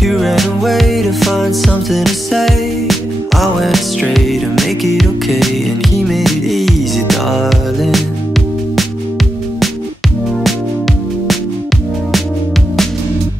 You ran away to find something to say. I went straight to make it okay, and he made it easy, darling.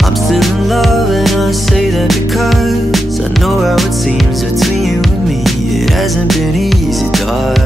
I'm still in love, and I say that because I know how it seems between you and me. It hasn't been easy, darling.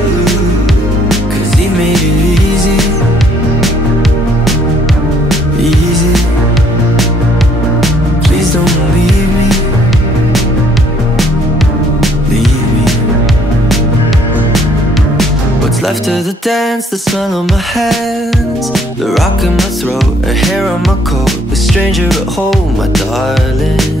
Left of the dance, the smell on my hands, the rock in my throat, a hair on my coat, a stranger at home, my darling.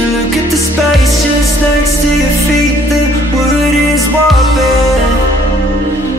You look at the space just next to your feet? The wood is warping,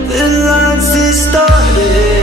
the lines distorted.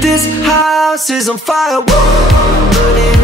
This house is on fire. Whoa.